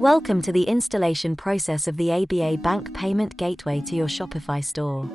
Welcome to the installation process of the ABA Bank Payment Gateway to your Shopify store.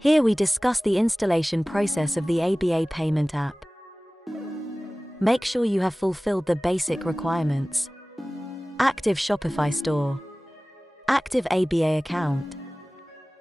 Here we discuss the installation process of the ABA Payment app. Make sure you have fulfilled the basic requirements. Active Shopify store. Active ABA account.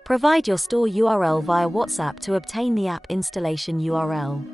Provide your store URL via WhatsApp to obtain the app installation URL.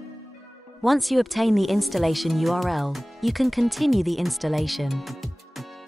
Once you obtain the installation URL, you can continue the installation.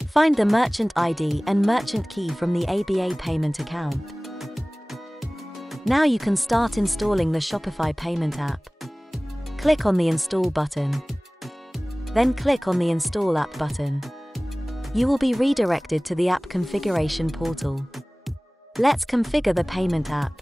Find the merchant ID and merchant key from the ABA payment account. Now you can start installing the Shopify payment app. Click on the Install button. Then click on the Install app button. You will be redirected to the app configuration portal. Let's configure the payment app.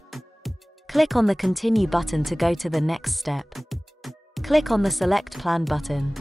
Click on the Continue button to go to the next step. Click on the Select Plan button.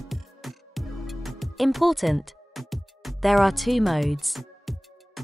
Important! There are two modes.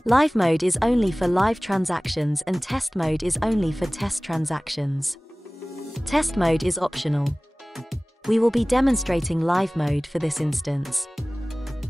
Live mode is only for live transactions and test mode is only for test transactions. Test mode is optional. We will be demonstrating live mode for this instance.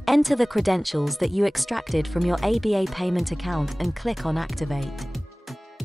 Enter the credentials that you extracted from your ABA payment account and click on Activate.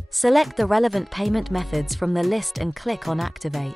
Select the relevant payment methods from the list and click on Activate.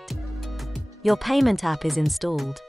Your payment app is installed.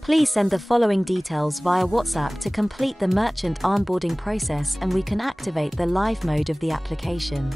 Please send the following details via WhatsApp to complete the merchant onboarding process and we can activate the live mode of the application.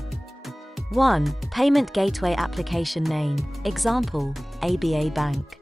1. Payment Gateway Application Name, example, ABA Bank.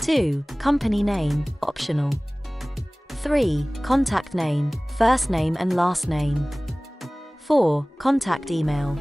2. Company Name, optional. 3. Contact name, first name and last name. 4. Contact email.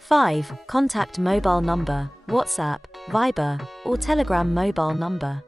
5. Contact mobile number, WhatsApp, Viber, or Telegram mobile number.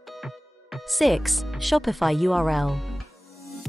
6. Shopify URL.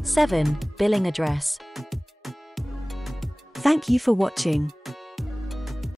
7. Billing address. Thank you for watching.